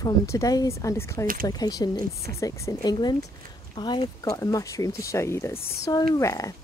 from today's undisclosed location in Sussex in England, I've got a mushroom to show you that's so rare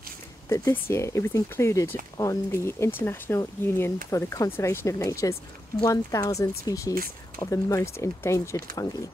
that this year it was included on the International Union for the Conservation of Nature's 1000 species of the most endangered fungi.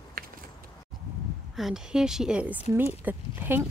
And here she is, meet the pink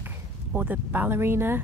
or the ballerina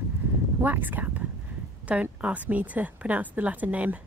waxcap. Don't ask me to pronounce the Latin name,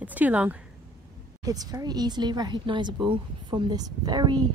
it's too long. It's very easily recognisable from this very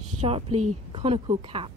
sharply conical cap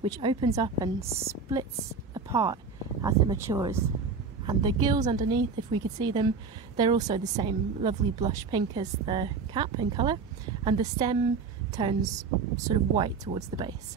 which opens up and splits apart as it matures. And the gills underneath, if we could see them, they're also the same lovely blush pink as the cap in colour, and the stem turns sort of white towards the base.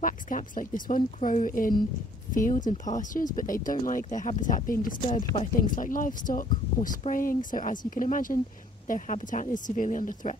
Wax caps like this one grow in fields and pastures, but they don't like their habitat being disturbed by things like livestock or spraying, so as you can imagine, their habitat is severely under threat.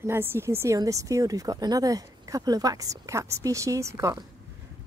And as you can see on this field, we've got another couple of wax cap species. We've got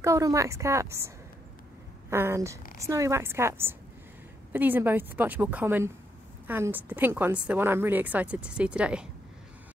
golden wax caps and snowy wax caps, but these are both much more common, and the pink one's the one I'm really excited to see today.